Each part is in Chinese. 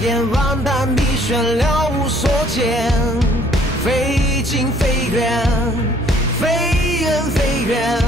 眼万般迷旋，了无所见。非近非远，非远非远，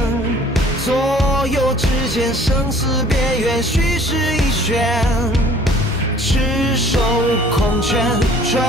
左右之间生死边缘，虚实一旋。赤手空拳转，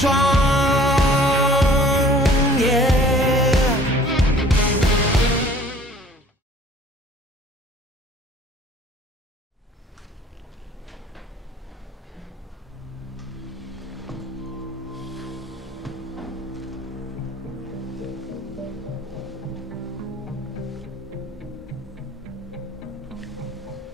是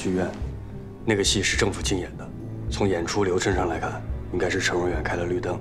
剧院，那个戏是政府竞演的，从演出流程上来看，应该是陈若远开了绿灯。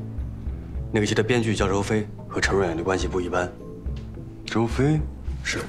那个戏的编剧叫周飞，和陈若远的关系不一般。周飞是。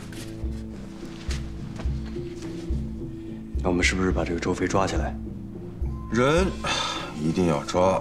那我们是不是把这个周飞抓起来？人一定要抓，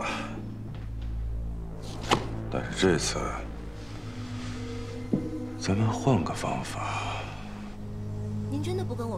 但是这次咱们换个方法。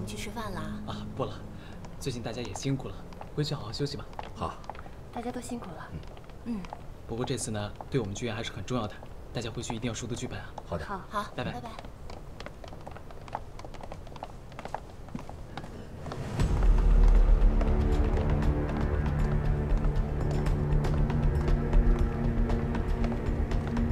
我们去吃饭啦？啊，不了，最近大家也辛苦了，回去好好休息吧。好，大家都辛苦了。嗯，不过这次呢，对我们剧院还是很重要的，大家回去一定要熟读剧本啊。好的，好，好，拜拜拜拜。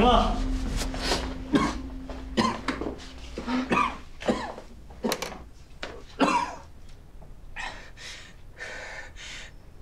行了，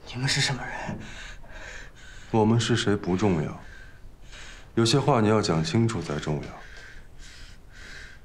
你们是什么人？我们是谁不重要，有些话你要讲清楚才重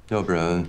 要，要不然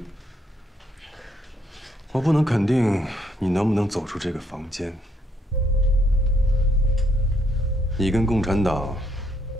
我不能肯定你能不能走出这个房间。你跟共产党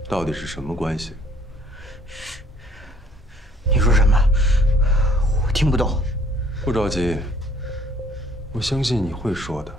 到底是什么关系？你说什么？我听不懂。不着急，我相信你会说的。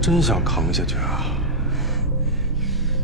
真想扛下去啊！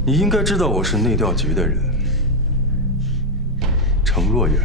你应该知道我是内调局的人，程若远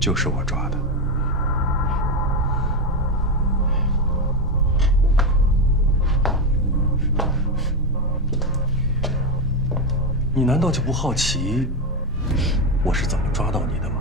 就是我抓的。你难道就不好奇我是怎么抓到你的吗？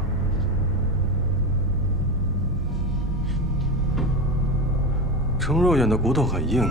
程若远的骨头很硬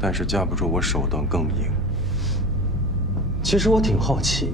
但是架不住我手段更硬。其实我挺好奇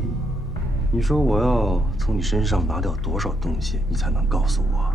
你说我要从你身上拿掉多少东西你才能告诉我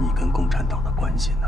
你跟共产党的关系呢？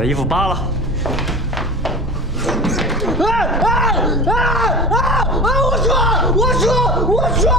把衣服扒了！啊啊啊啊啊！我说，我说，我说！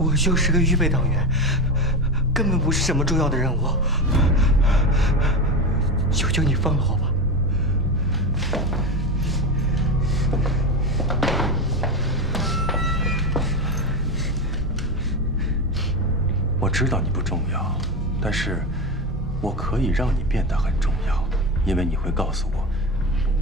我就是个预备党员，根本不是什么重要的任务。求求你放了我知道你不重要，但是我可以让你变得很重要，因为你会告诉我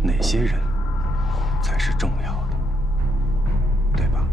哪些人才是重要的，对吧？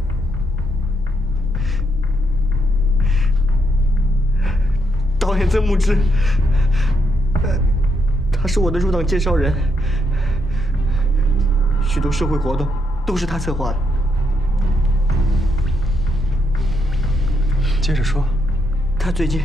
导演曾木之，呃，他是我的入党介绍人，许多社会活动都是他策划的。接着说。他最近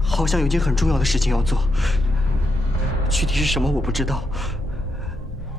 好像有件很重要的事情要做，具体是什么我不知道，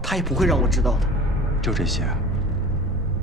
他也不会让我知道的。就这些？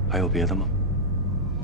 还有别的吗？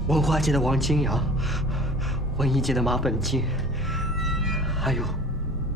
文化界的王金阳，文艺界的马本金，还有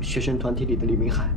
学生团体里的李明海，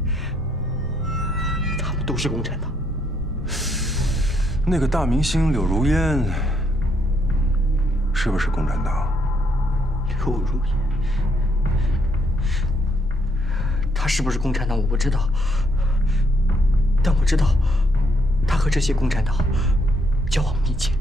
他们都是共产党。那个大明星柳如烟是不是共产党？柳如烟。是不是共产党我不知道，但我知道他和这些共产党交往密切。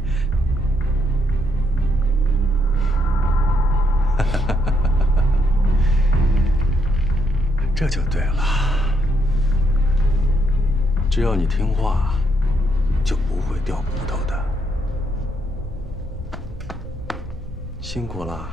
这就对了，只要你听话，就不会掉骨头的。辛苦了。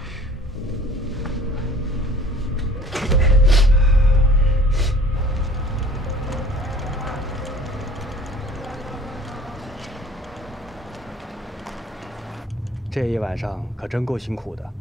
这一晚上可真够辛苦的，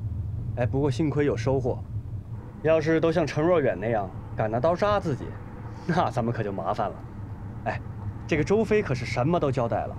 哎，不过幸亏有收获。要是都像陈若远那样敢拿刀扎自己，那咱们可就麻烦了。哎，这个周飞可是什么都交代了。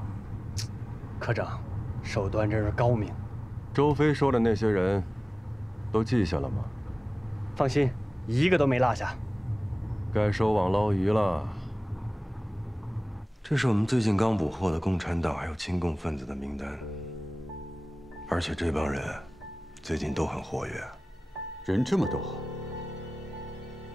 科长，手段真是高明。周飞说的那些人，都记下了吗？放心，一个都没落下。该收网捞鱼了。这是我们最近刚捕获的共产党还有亲共分子的名单。而且这帮人最近都很活跃，人这么多，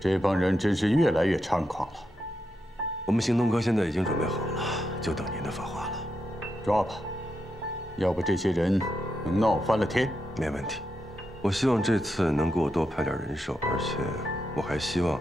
这帮人真是越来越猖狂了。我们行动科现在已经准备好了，就等您的发话了。抓吧，要不这些人能闹翻了天。没问题，我希望这次能给我多派点人手，而且我还希望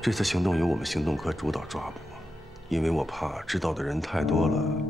这次行动由我们行动科主导抓捕，因为我怕知道的人太多了，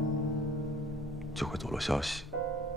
就会走漏消息。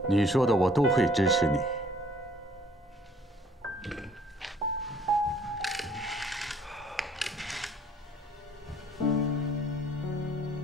你说的我都会支持你。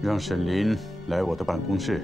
让沈林来我的办公室。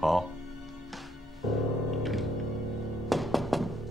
好，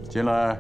进来。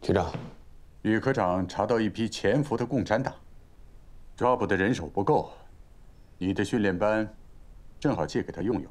局长。吕科长查到一批潜伏的共产党，抓捕的人手不够，你的训练班正好借给他用用。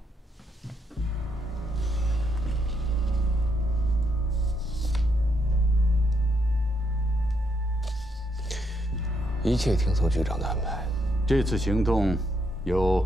一切听从局长的安排。这次行动由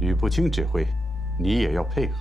吕步青指挥，你也要配合。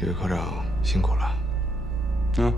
吕科长辛苦了。嗯，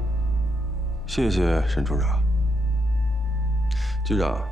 谢谢沈处长。局长，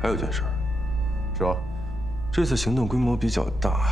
还有件事儿，说，这次行动规模比较大，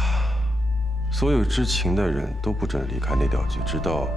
所有知情的人都不准离开内调局，直到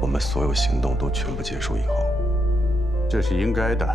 我们所有行动都全部结束以后。这是应该的。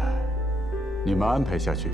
你们安排下去，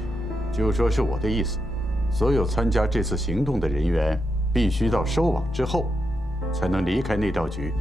就说是我的意思。所有参加这次行动的人员，必须到收网之后，才能离开内调局。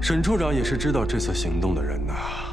沈处长也是知道这次行动的人呐。啊，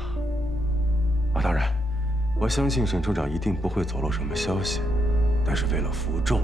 当然，我相信沈处长一定不会走漏什么消息。但是为了服众，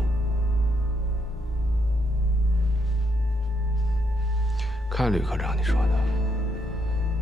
看吕科长你说的，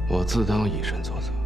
我自当以身作则。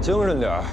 精神点儿！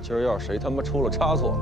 今儿要是谁他妈出了差错，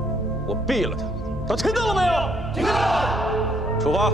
我毙了他！都听到了没有？听到了。出发，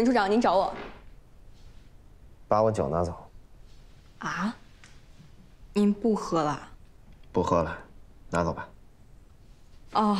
沈处长，您找我把我酒拿走，啊？您不喝了？不喝了，拿走吧。哦，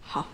好。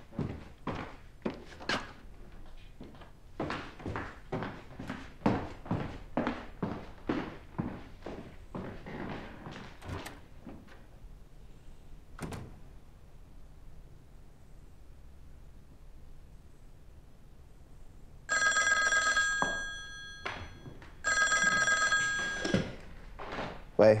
喂，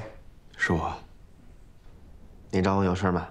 是我。你找我有事吗？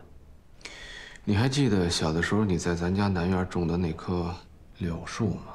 你还记得小的时候你在咱家南院种的那棵柳树吗？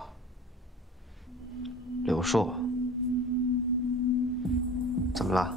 柳树？怎么了？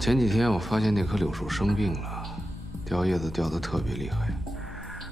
前几天我发现那棵柳树生病了，掉叶子掉的特别厉害。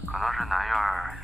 可能是南院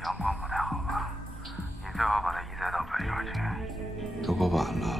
阳光不太好吧？你最好把它移栽到北院去。如果晚了，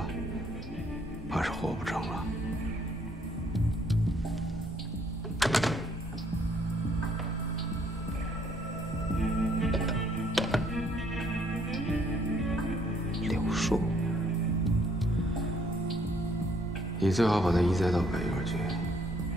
最好把他移栽到北院去。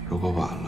如果晚了，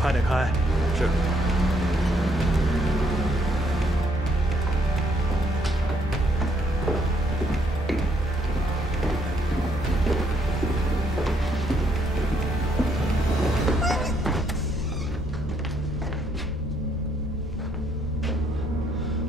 快点开！是。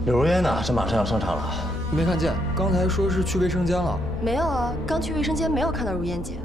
柳如烟呢？这马上要上场了。没看见，刚才说是去卫生间了。没有啊，刚去卫生间没有看到如烟姐。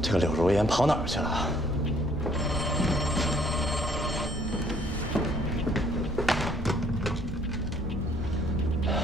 这个柳如烟跑哪儿去了？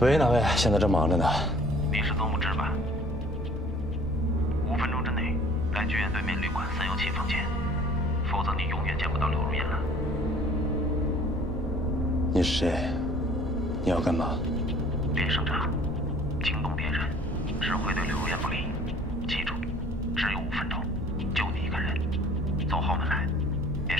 喂，哪位？现在正忙着呢。你是总务值吧？五分钟之内来剧院对面旅馆三幺七房间，否则你永远见不到柳如烟了。你是谁？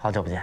好久不见。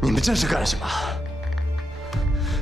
你们这是干什么？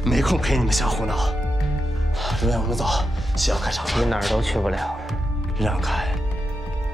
没空陪你们瞎胡闹。如烟我们走戏要开场了你哪儿都去不了。让开。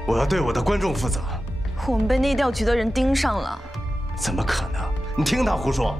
我要对我的观众负责。我们被内调局的人盯上了。怎么可能？你听他胡说。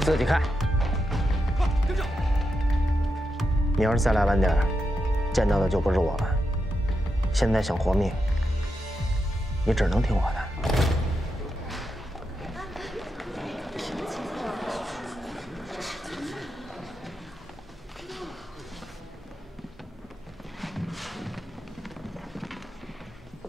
自己看。你要是再来晚点，见到的就不是我了。现在想活命，你只能听我的。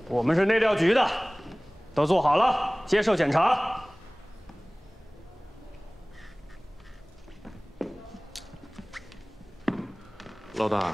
我们是内调局的，都坐好了，接受检查。老大，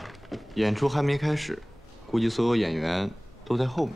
演出还没开始，估计所有演员都在后面，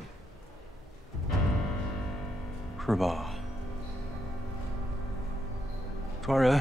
是吧？抓人！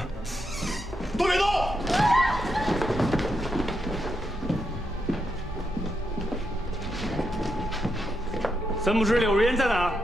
曾不知柳如烟在哪儿？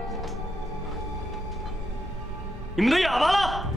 你们都哑巴了？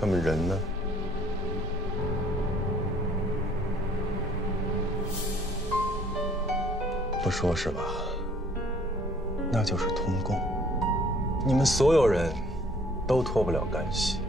他们人呢？不说是吧？那就是通共。你们所有人都脱不了干系。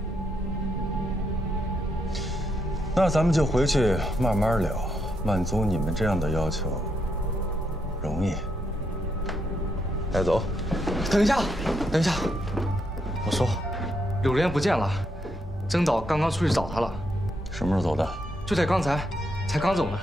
那咱们就回去慢慢聊，满足你们这样的要求容易。带走。等一下，等一下，我说，柳莲不见了，曾导刚刚出去找她了。什么时候走的？就在刚才，才刚走呢。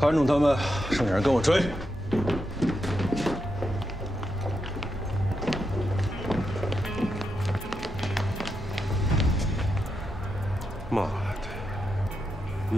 看住他们，剩下人跟我追。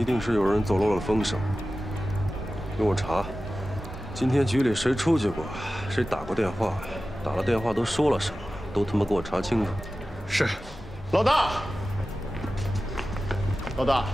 一定是有人走漏了风声。给我查，今天局里谁出去过，谁打过电话，打了电话都说了什么，都他妈给我查清楚。是，老大，老大，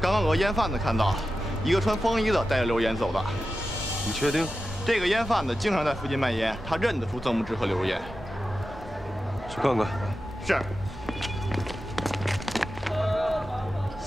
刚刚有个烟贩子看到，一个穿风衣的带着刘岩走的。你确定？这个烟贩子经常在附近卖烟，他认得出曾木之和刘岩。去看看。是。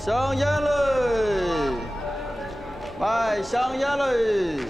香烟嘞，卖香烟嘞。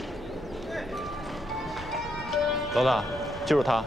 老大，就是他。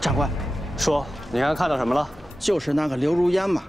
长官，说，你刚看到什么了？就是那个刘如烟嘛，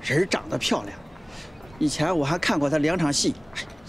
人长得漂亮。以前我还看过她两场戏，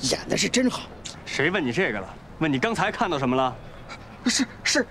演的是真好。谁问你这个了？问你刚才看到什么了？是是，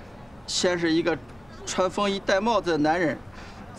先是一个穿风衣戴帽子的男人，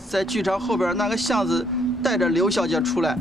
在剧场后边那个巷子带着刘小姐出来，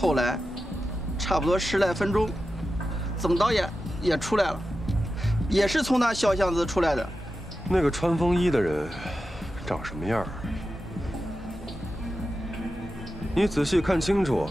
后来差不多十来分钟，总导演也出来了，也是从那小巷子出来的。那个穿风衣的人长什么样？你仔细看清楚，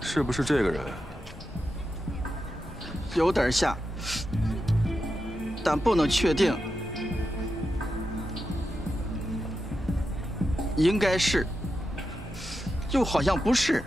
是不是这个人？有点像，但不能确定。应该是，又好像不是。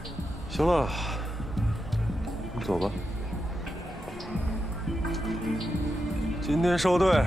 行了，你走吧。今天收队。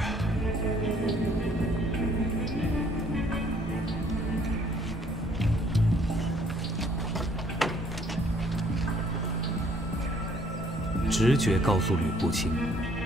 直觉告诉吕步清，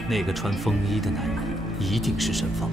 那个穿风衣的男人一定是沈放。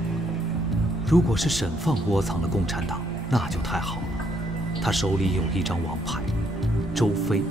如果是沈放窝藏了共产党，那就太好了。他手里有一张王牌，周飞。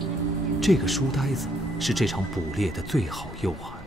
这个书呆子是这场捕猎的最好诱饵。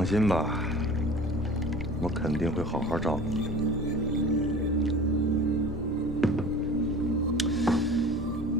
放心吧，我肯定会好好照顾你。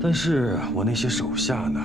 但是我那些手下呢，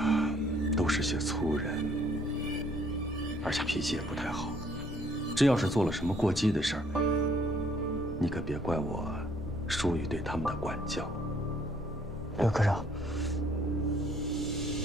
都是些粗人，而且脾气也不太好。真要是做了什么过激的事儿，你可别怪我疏于对他们的管教。刘科长，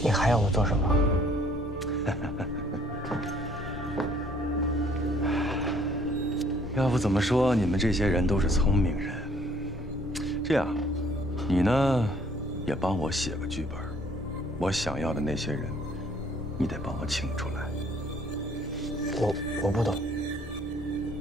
你还要我做什么？要不怎么说你们这些人都是聪明人？这样，你呢，也帮我写个剧本，我想要的那些人，你得帮我请出来。我我不懂。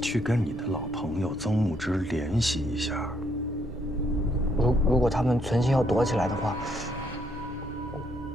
去跟你的老朋友曾牧之联系一下。如如果他们存心要躲起来的话，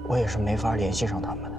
我也是没法联系上他们。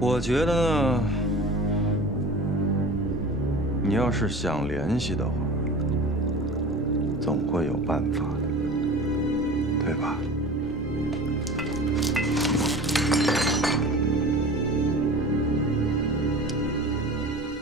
我觉得呢，你要是想联系的话，总会有办法的，对吧？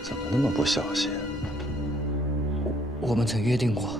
怎么那么不小心？我们曾约定过，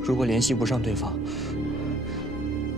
如果联系不上对方，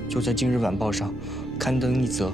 就在《今日晚报》上刊登一则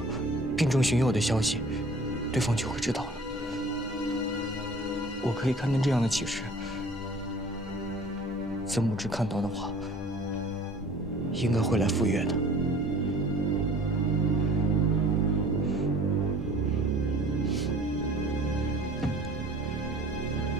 病重寻友的消息，对方就会知道了。我可以刊登这样的启事，曾牧之看到的话，应该会来赴约的。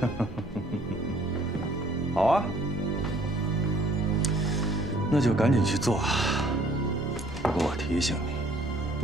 好啊，那就赶紧去做。不过我提醒你，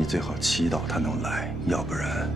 你最好祈祷他能来，要不然……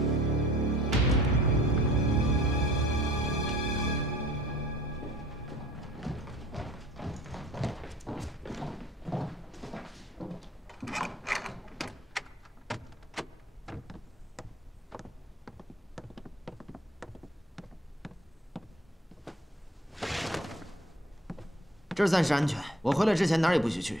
这儿暂时安全，我回来之前哪儿也不许去。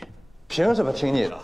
凭什么听你的？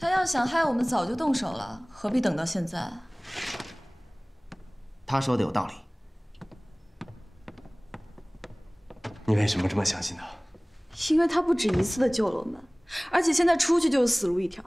他要想害我们，早就动手了，何必等到现在？他说的有道理。你为什么这么相信他？因为他不止一次的救了我们，而且现在出去就是死路一条。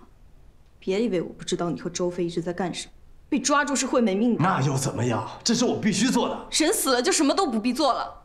别以为我不知道你和周飞一直在干什么，被抓住是会没命的。那又怎么样？这是我必须做的。人死了就什么都不必做了。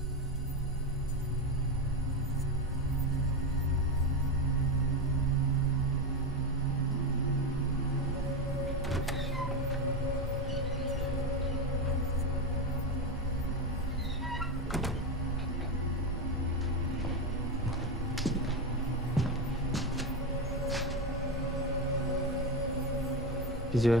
李军，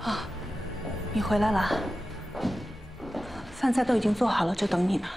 啊，你回来了，饭菜都已经做好了，就等你呢。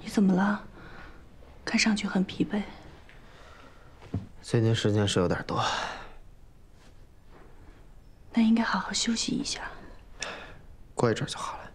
你怎么了？看上去很疲惫。最近时间是有点多，那应该好好休息一下。过一阵就好了。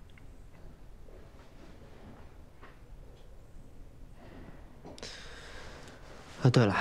啊，对了，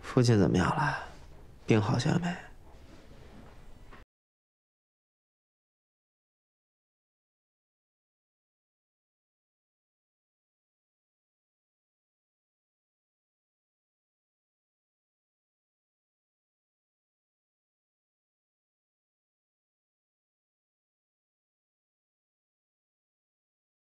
父亲怎么样了？病好些了没？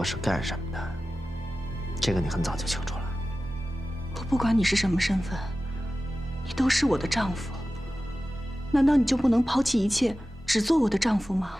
我是干什么的，这个你很早就清楚了。我不管你是什么身份，你都是我的丈夫。难道你就不能抛弃一切，只做我的丈夫吗？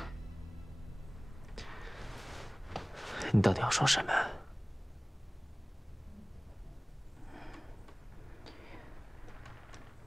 你到底要说什么？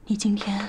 你今天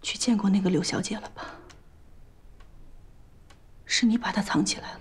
去见过那个柳小姐了吧？是你把她藏起来了。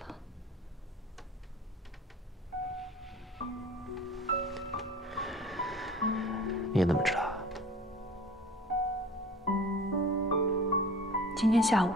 你怎么知道？今天下午，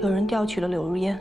有人调取了柳如烟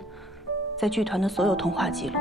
在剧团的所有通话记录。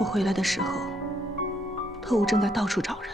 我回来的时候，特务正在到处找人，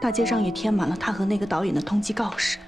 大街上也贴满了他和那个导演的通缉告示。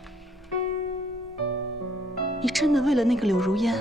你真的为了那个柳如烟，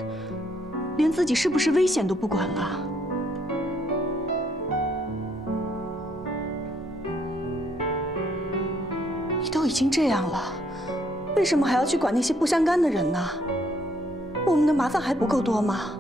连自己是不是危险都不管了？已经这样了，为什么还要去管那些不相干的人呢？我们的麻烦还不够多吗？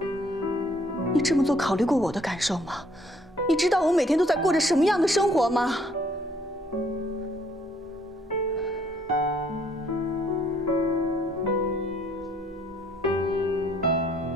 你这么做考虑过我的感受吗？你知道我每天都在过着什么样的生活吗？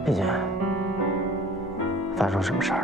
丽姐，发生什么事儿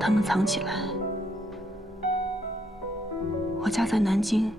他们藏起来，我家在南京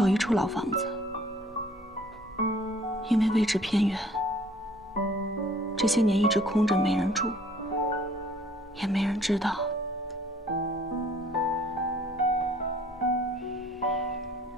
有一处老房子，因为位置偏远，这些年一直空着，没人住，也没人知道。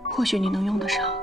或许你能用得上。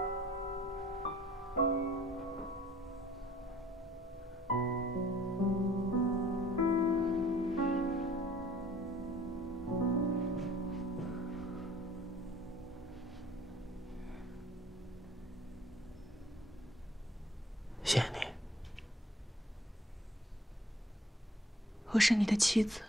我是你的妻子，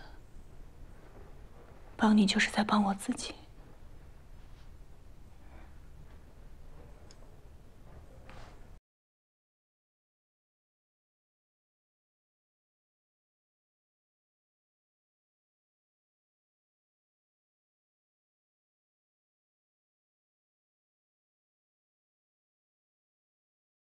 帮你就是在帮我自己。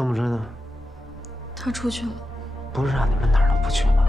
曾木真呢？他出去了。不是让你们哪儿都不去吗？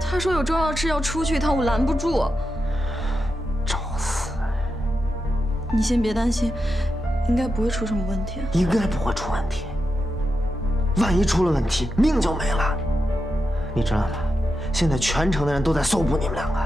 他说有重要事要出去一趟，我拦不住。找死！你先别担心，应该不会出什么问题。应该不会出问题。万一出了问题，命就没了。你知道吗？现在全城的人都在搜捕你们两个。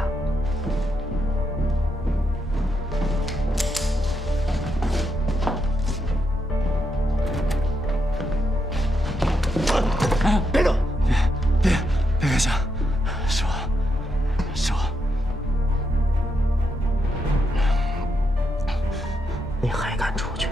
你还敢出去？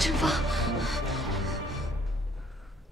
陈芳，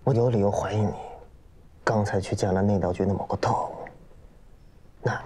我有理由怀疑你刚才去见了内调局的某个特务。那么，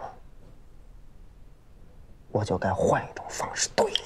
我就该换一种方式对你。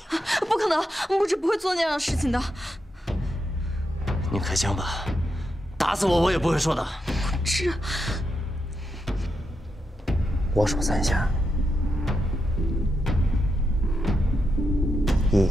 不可能，木之不会做那样的事情的。你开枪吧，打死我我也不会说的。是。我数三下，一、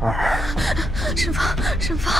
二。沈芳，沈芳，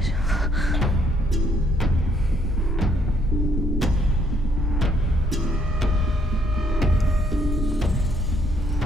沈芳。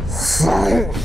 三。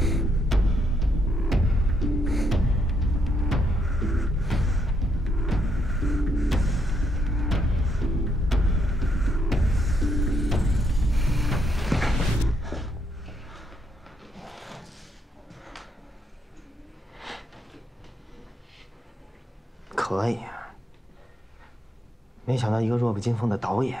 想到一个弱不禁风的导演，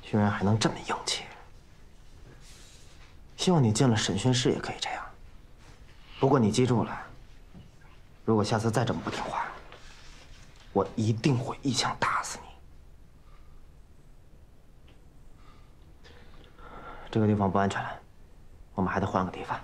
居然还能这么硬气。希望你进了审讯室也可以这样。不过你记住了，如果下次再这么不听话，我一定会一枪打死你。这个地方不安全了，我们还得换个地方。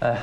哎，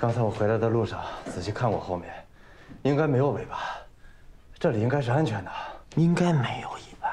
刚才我回来的路上仔细看过后面，应该没有尾巴，这里应该是安全的。应该没有意外。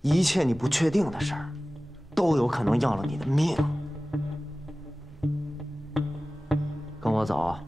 一切你不确定的事儿，都有可能要了你的命。跟我走。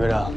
吕科长，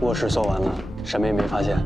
卧室搜完了，什么也没发现。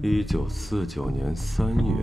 一九四九年三月，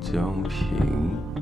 江平。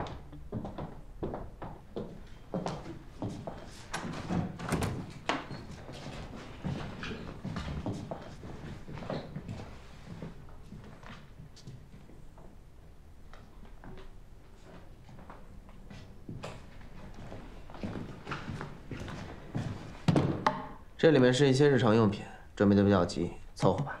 这里面是一些日常用品，准备的比较急，凑合吧。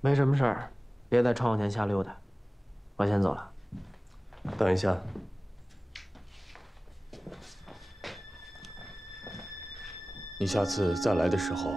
没什么事儿，别在窗户前瞎溜达。我先走了。等一下。你下次再来的时候，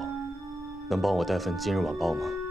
能帮我带份《今日晚报》吗？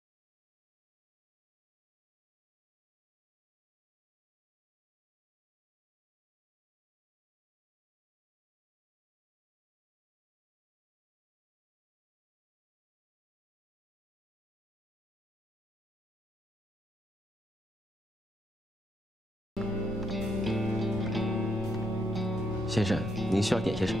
先生，您需要点些什么？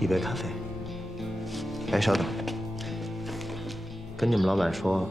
一杯咖啡。哎，稍等。跟你们老板说，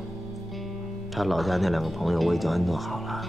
他老家那两个朋友我已经安顿好了，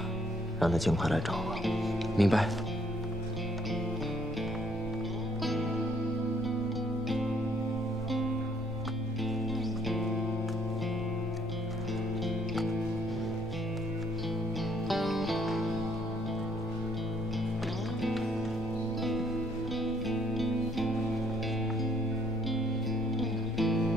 让他尽快来找我。明白。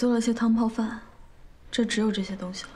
做了些汤泡饭，这只有这些东西了。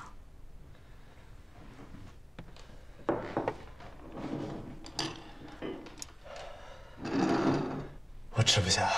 我吃不下，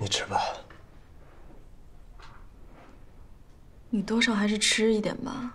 你吃吧。你多少还是吃一点吧。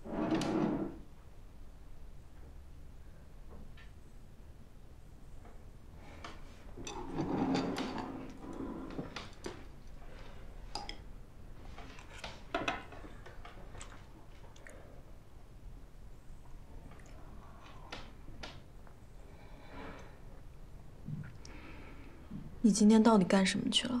你今天到底干什么去了？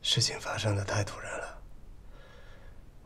事情发生的太突然了，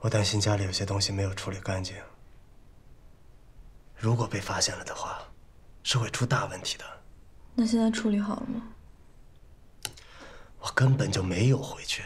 我担心家里有些东西没有处理干净。如果被发现了的话，是会出大问题的。那现在处理好了吗？我根本就没有回去，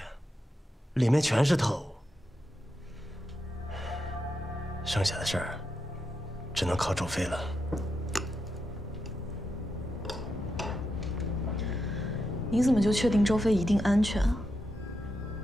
里面全是特务。剩下的事儿，只能靠周飞了。你怎么就确定周飞一定安全啊？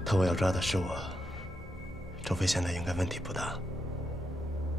特务要抓的是我，周飞现在应该问题不大。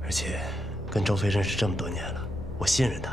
而且，跟周飞认识这么多年了，我信任他。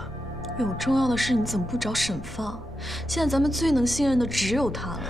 有重要的事你怎么不找沈放？现在咱们最能信任的只有他了。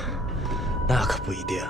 那可不一定。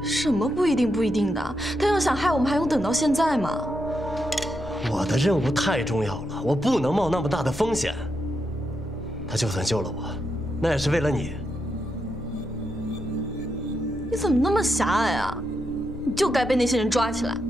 什么不一定不一定的？他要想害我们，还用等到现在吗？我的任务太重要了，我不能冒那么大的风险。他就算救了我，那也是为了你。怎么那么狭隘啊？你就该被那些人抓起来。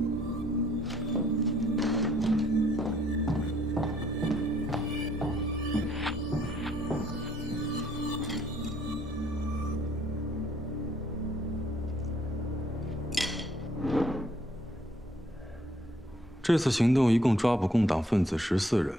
这次行动一共抓捕共党分子十四人，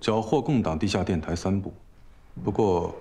缴获共党地下电台三部，不过，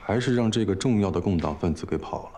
还是让这个重要的共党分子给跑了。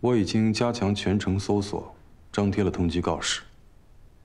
我已经加强全城搜索，张贴了通缉告示。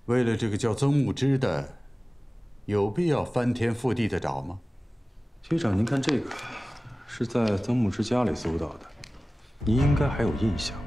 为了这个叫曾木之的，有必要翻天覆地的找吗？局长，您看这个，是在曾木之家里搜到的，您应该还有印象。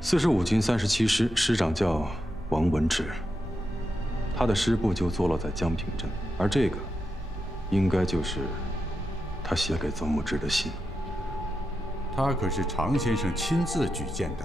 四十五军三十七师师长叫王文志，他的师部就坐落在江平镇，而这个，应该就是他写给曾木之的信。他可是常先生亲自举荐的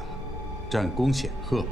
战功显赫。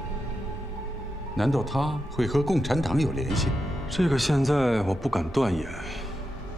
难道他会和共产党有联系？这个现在我不敢断言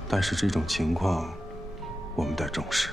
但是这种情况我们得重视。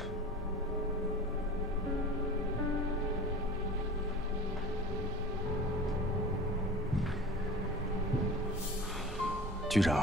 局长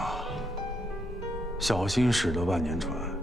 小心驶得万年船。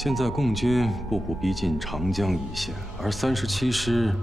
现在共军步步逼近长江一线，而三十七师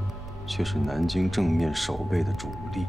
却是南京正面守备的主力。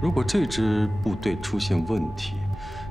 如果这支部队出现问题，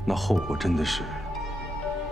那后果真的是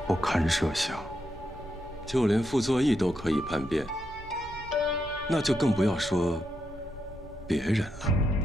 不堪设想。就连傅作义都可以叛变，那就更不要说别人了。